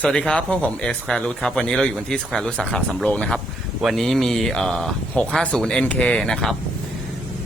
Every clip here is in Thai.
สวัสดีครับพวกผม A Square Root ครับ วันนี้เราอยู่กันที่ Square Root สาขาสำโรงนะครับ วันนี้มีเอ่อ650 NK นะครับ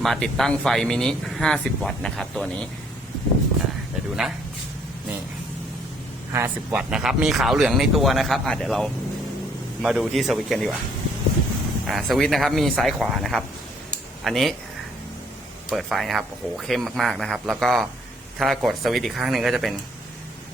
มาติดตั้งไฟมินิ 50 วัตต์นะครับ ตัวนี้อ่าเดี๋ยวดูนะ นี่ 50 วัตต์นะครับ มีขาวเหลืองในตัวนะครับอะเดี๋ยวเรามาดูที่สวิตช์กันดีกว่าอ่าสวิตช์นะครับ มีซ้ายขวานะครับ อันนี้เปิดไฟนะครับ โอ้โห เข้มมากๆนะครับ แล้วก็ถ้ากดสวิตช์อีกข้างหนึ่งก็จะเป็น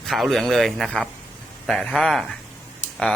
ขาวเหลืองเลยนะครับ แต่ถ้า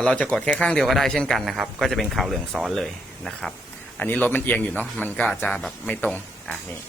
เราจะกดแค่ข้างเดียวก็ได้เช่นกันนะครับ ก็จะเป็นขาวเหลืองซ้อนเลยนะครับ อันนี้รถมันเอียงอยู่เนาะมันก็อาจจะแบบไม่ตรงอะนี่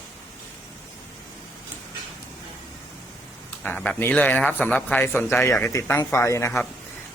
อ่าแบบนี้เลยนะครับสำหรับใครสนใจอยากจะติดตั้งไฟนะครับ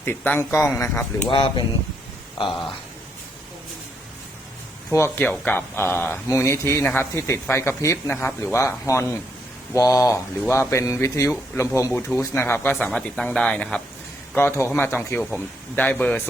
ติดตั้งกล้องนะครับ หรือว่าเป็นเอ่อพวกเกี่ยวกับมูลนิธินะครับ ที่ติดไฟกระพริบนะครับ หรือว่าฮอนวอลหรือว่าเป็นวิทยุลำโพงบลูทูธนะครับ ก็สามารถติดตั้งได้นะครับ ก็โทรเข้ามาจองคิวผมได้เบอร์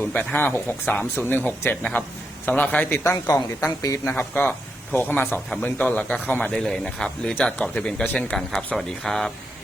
0856630167 นะครับสำหรับใครติดตั้งกล่องติดตั้งปี๊บนะครับ ก็โทรเข้ามาสอบถามเบื้องต้นแล้วก็เข้ามาได้เลยนะครับ หรือจัดกรอบทะเบียนก็เช่นกันครับ สวัสดีครับ